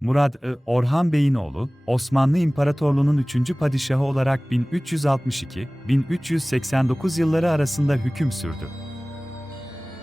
Murad I. Orhan Bey'in oğlu, Osmanlı İmparatorluğu'nun 3. padişahı olarak 1362-1389 yılları arasında hüküm sürdü.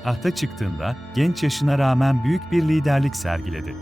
Tahta çıktığında, genç yaşına rağmen büyük bir liderlik sergiledi.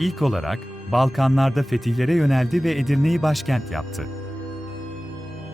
İlk olarak, Balkanlarda fetihlere yöneldi ve Edirne'yi başkent yaptı.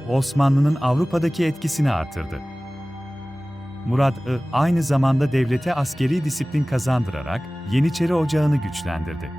Osmanlı'nın Avrupa'daki etkisini artırdı. Murad I aynı zamanda devlete askeri disiplin kazandırarak Yeniçeri Ocağı'nı güçlendirdi.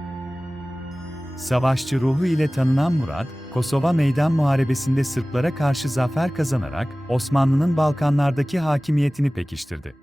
Savaşçı ruhu ile tanınan Murad, Kosova Meydan Muharebesi'nde Sırplara karşı zafer kazanarak Osmanlı'nın Balkanlardaki hakimiyetini pekiştirdi.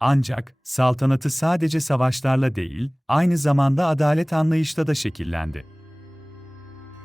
Ancak saltanatı sadece savaşlarla değil, aynı zamanda adalet anlayışla da şekillendi.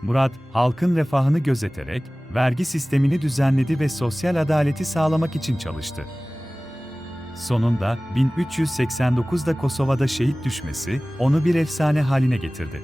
Murad, halkın refahını gözeterek vergi sistemini düzenledi ve sosyal adaleti sağlamak için çalıştı. Sonunda 1389'da Kosova'da şehit düşmesi onu bir efsane haline getirdi.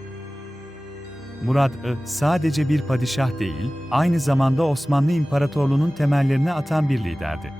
Murad I sadece bir padişah değil, aynı zamanda Osmanlı İmparatorluğu'nun temellerini atan bir liderdi.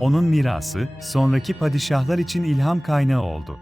Onun mirası sonraki padişahlar için ilham kaynağı oldu.